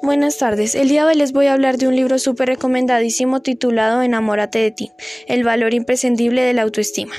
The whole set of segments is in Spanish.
Buenas tardes. El día de hoy les voy a hablar de un libro súper recomendadísimo titulado Enamórate de ti, el valor imprescindible de la autoestima.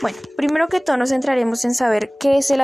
Bueno, primero que todo nos centraremos en saber qué es, el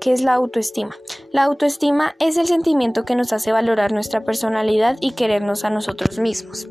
qué es la autoestima. La autoestima es el sentimiento que nos hace valorar nuestra personalidad y querernos a nosotros mismos.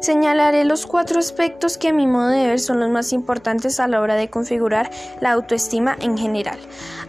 Señalaré los cuatro aspectos que a mi modo de ver son los más importantes a la hora de configurar la autoestima en general.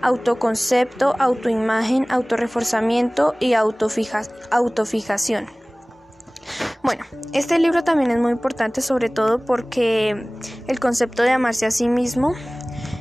Autoconcepto, autoimagen, autorreforzamiento y autofijación. Bueno, este libro también es muy importante sobre todo porque el concepto de amarse a sí mismo,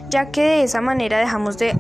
ya que de esa manera dejamos de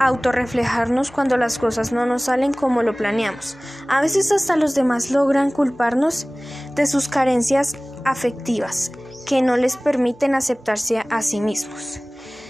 autorreflejarnos cuando las cosas no nos salen como lo planeamos. A veces hasta los demás logran culparnos de sus carencias afectivas que no les permiten aceptarse a sí mismos.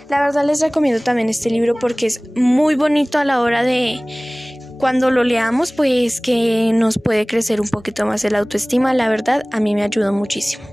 La verdad les recomiendo también este libro porque es muy bonito a la hora de cuando lo leamos pues que nos puede crecer un poquito más el autoestima. La verdad a mí me ayudó muchísimo.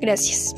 Gracias.